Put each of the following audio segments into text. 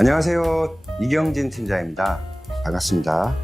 안녕하세요. 이경진 팀장입니다. 반갑습니다.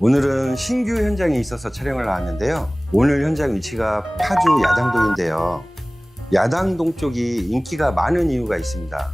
오늘은 신규 현장에 있어서 촬영을 나왔는데요. 오늘 현장 위치가 파주 야당동인데요. 야당동 쪽이 인기가 많은 이유가 있습니다.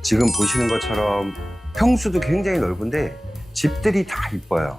지금 보시는 것처럼 평수도 굉장히 넓은데 집들이 다 이뻐요.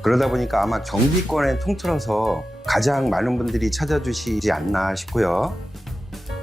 그러다 보니까 아마 경기권에 통틀어서 가장 많은 분들이 찾아주시지 않나 싶고요.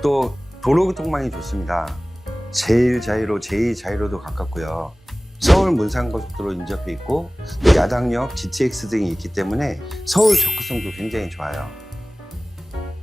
또 도로 교통망이 좋습니다. 제일 자유로, 제일 자유로도 가깝고요. 서울 문산고속도로 인접해 있고 야당역, GTX 등이 있기 때문에 서울 접근성도 굉장히 좋아요.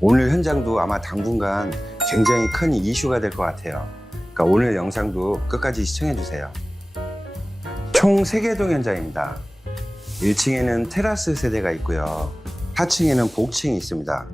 오늘 현장도 아마 당분간 굉장히 큰 이슈가 될 것 같아요. 그러니까 오늘 영상도 끝까지 시청해 주세요. 총 3개 동 현장입니다. 1층에는 테라스 세대가 있고요. 하층에는 복층이 있습니다.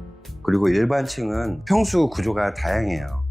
그리고 일반층은 평수 구조가 다양해요.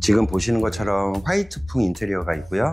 지금 보시는 것처럼 화이트풍 인테리어가 있고요.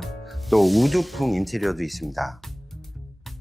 또 우드풍 인테리어도 있습니다.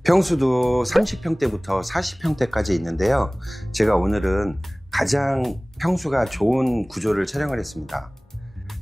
평수도 30평대부터 40평대까지 있는데요. 제가 오늘은 가장 평수가 좋은 구조를 촬영을 했습니다.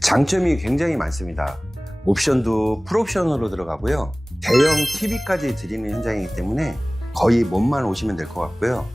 장점이 굉장히 많습니다. 옵션도 풀옵션으로 들어가고요. 대형 TV까지 드리는 현장이기 때문에 거의 몸만 오시면 될 것 같고요.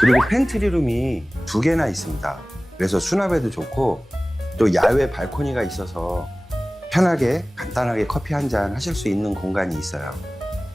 그리고 팬트리룸이 두 개나 있습니다. 그래서 수납에도 좋고 또 야외 발코니가 있어서 편하게 간단하게 커피 한 잔 하실 수 있는 공간이 있어요.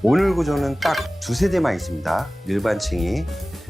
오늘 구조는 딱 두 세대만 있습니다. 일반층이.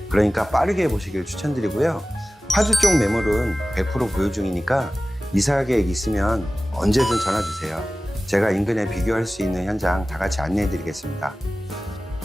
그러니까 빠르게 보시길 추천드리고요. 파주 쪽 매물은 100% 보유 중이니까 이사 계획 있으면 언제든 전화 주세요. 제가 인근에 비교할 수 있는 현장 다 같이 안내해 드리겠습니다.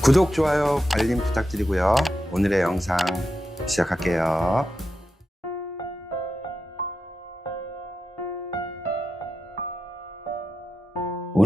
구독, 좋아요, 알림 부탁드리고요. 오늘의 영상 시작할게요.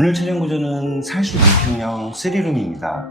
오늘 촬영 구조는 42평형 3룸입니다.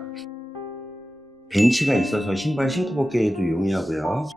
벤치가 있어서 신발 신고 벗기에도 용이하고요.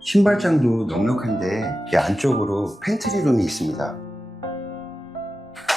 신발장도 넉넉한데 이 안쪽으로 팬트리룸이 있습니다.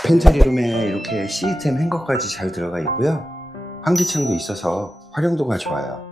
팬트리룸에 이렇게 시스템 행거까지 잘 들어가 있고요. 환기창도 있어서 활용도가 좋아요.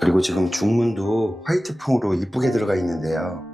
그리고 지금 중문도 화이트풍으로 이쁘게 들어가 있는데요.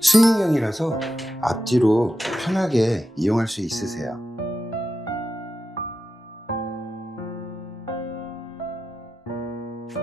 스윙형이라서 앞뒤로 편하게 이용할 수 있으세요.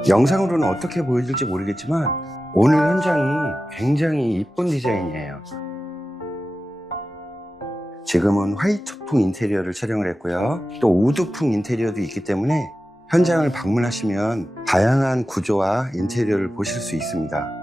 영상으로는 어떻게 보여질지 모르겠지만 오늘 현장이 굉장히 이쁜 디자인이에요. 지금은 화이트풍 인테리어를 촬영을 했고요. 또 우드풍 인테리어도 있기 때문에 현장을 방문하시면 다양한 구조와 인테리어를 보실 수 있습니다.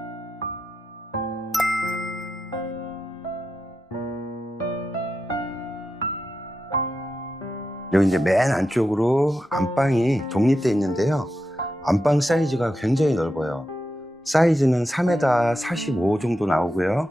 여기 이제 맨 안쪽으로 안방이 독립되어 있는데요. 안방 사이즈가 굉장히 넓어요. 사이즈는 4m 45 정도 나오고요.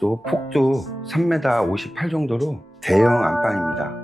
또 폭도 3m 58 정도로 대형 안방입니다.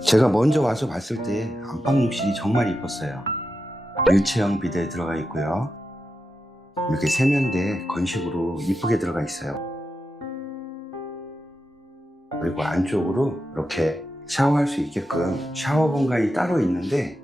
제가 먼저 와서 봤을 때 안방 욕실이 정말 이뻤어요. 일체형 비대 들어가 있고요. 이렇게 세면대 건식으로 이쁘게 들어가 있어요. 그리고 안쪽으로 이렇게 샤워할 수 있게끔 샤워 공간이 따로 있는데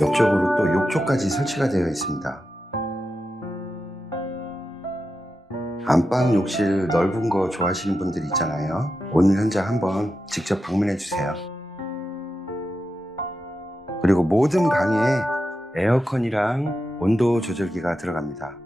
옆쪽으로 또 욕조까지 설치가 되어 있습니다. 안방 욕실 넓은 거 좋아하시는 분들 있잖아요. 오늘 현장 한번 직접 방문해 주세요. 그리고 모든 방에 에어컨이랑 온도 조절기가 들어갑니다.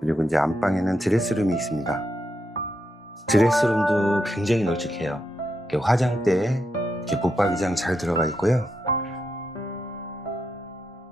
그리고 이제 안방에는 드레스룸이 있습니다. 드레스룸도 굉장히 널찍해요. 이렇게 화장대, 이렇게 붙박이장 잘 들어가 있고요.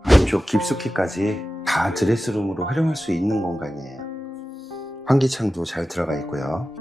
안쪽 깊숙이까지 다 드레스룸으로 활용할 수 있는 공간이에요. 환기창도 잘 들어가 있고요.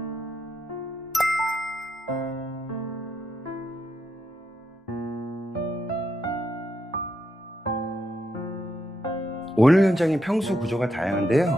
오늘 현장의 평수 구조가 다양한데요.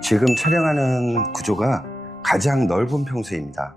지금 촬영하는 구조가 가장 넓은 평수입니다.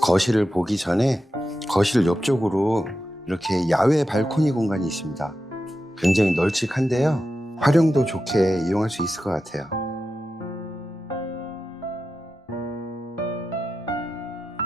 거실을 보기 전에 거실 옆쪽으로 이렇게 야외 발코니 공간이 있습니다. 굉장히 널찍한데요. 활용도 좋게 이용할 수 있을 것 같아요.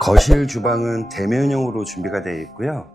거실 주방은 대면형으로 준비가 되어 있고요.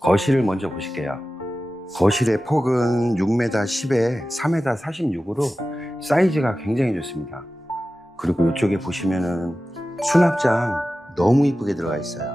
거실을 먼저 보실게요. 거실의 폭은 6m 10에 3m 46으로 사이즈가 굉장히 좋습니다. 그리고 이쪽에 보시면은 수납장 너무 이쁘게 들어가 있어요.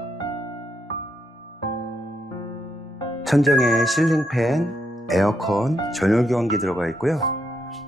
천정에 실링팬, 에어컨, 전열 교환기 들어가 있고요.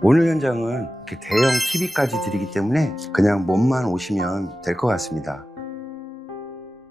오늘 현장은 이렇게 대형 TV까지 드리기 때문에 그냥 몸만 오시면 될 것 같습니다.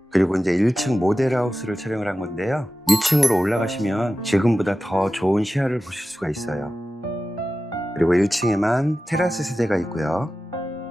그리고 이제 1층 모델하우스를 촬영을 한 건데요. 2층으로 올라가시면 지금보다 더 좋은 시야를 보실 수가 있어요. 그리고 1층에만 테라스 세대가 있고요.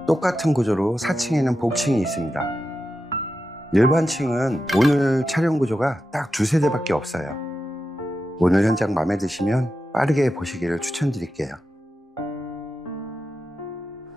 똑같은 구조로 4층에는 복층이 있습니다. 일반층은 오늘 촬영 구조가 딱 두 세대밖에 없어요. 오늘 현장 마음에 드시면 빠르게 보시기를 추천드릴게요.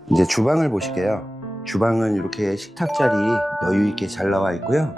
이제 주방을 보실게요. 주방은 이렇게 식탁 자리 여유 있게 잘 나와 있고요.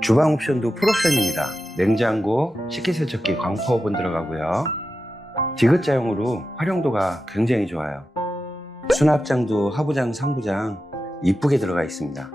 주방 옵션도 풀옵션입니다. 냉장고, 식기세척기, 광포 오븐 들어가고요. 디귿자형으로 활용도가 굉장히 좋아요. 수납장도 하부장, 상부장 이쁘게 들어가 있습니다.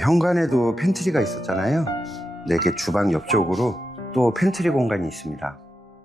현관에도 팬트리가 있었잖아요. 네, 이렇게 주방 옆쪽으로 또 팬트리 공간이 있습니다.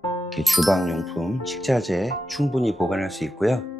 이렇게 주방 용품, 식자재 충분히 보관할 수 있고요.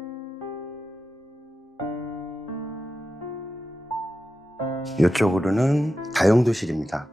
이쪽으로는 다용도실입니다.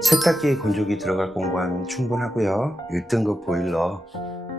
세탁기 건조기 들어갈 공간 충분하고요. 1등급 보일러,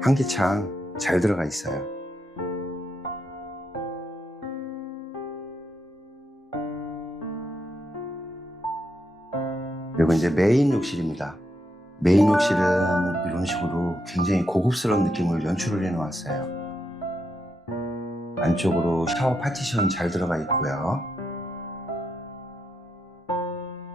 환기창 잘 들어가 있어요. 그리고 이제 메인 욕실입니다. 메인 욕실은 이런 식으로 굉장히 고급스러운 느낌을 연출을 해 놓았어요. 안쪽으로 샤워 파티션 잘 들어가 있고요.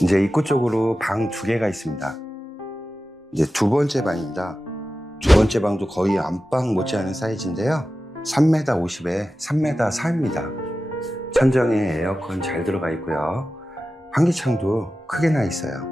이제 입구 쪽으로 방 두 개가 있습니다. 이제 두 번째 방입니다. 두 번째 방도 거의 안방 못지않은 사이즈인데요. 3m 50에 3m 4입니다. 천정에 에어컨 잘 들어가 있고요. 환기창도 크게 나 있어요.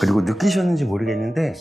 그리고 느끼셨는지 모르겠는데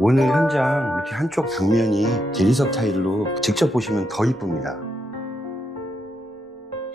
오늘 현장 이렇게 한쪽 벽면이 대리석 타일로 직접 보시면 더 이쁩니다.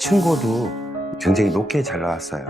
층고도 굉장히 높게 잘 나왔어요.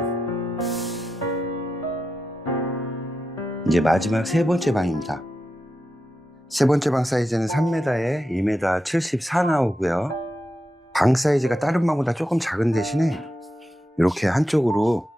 이제 마지막 세 번째 방입니다. 세 번째 방 사이즈는 3m에 2m 74 나오고요. 방 사이즈가 다른 방보다 조금 작은 대신에 이렇게 한쪽으로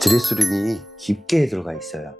드레스룸이 깊게 들어가 있어요.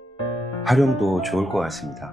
활용도 좋을 것 같습니다.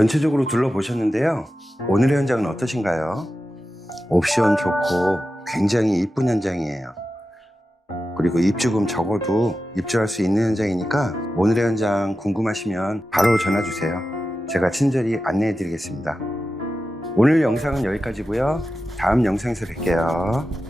전체적으로 둘러보셨는데요. 오늘의 현장은 어떠신가요? 옵션 좋고 굉장히 이쁜 현장이에요. 그리고 입주금 적어도 입주할 수 있는 현장이니까 오늘의 현장 궁금하시면 바로 전화 주세요. 제가 친절히 안내해 드리겠습니다. 오늘 영상은 여기까지고요. 다음 영상에서 뵐게요.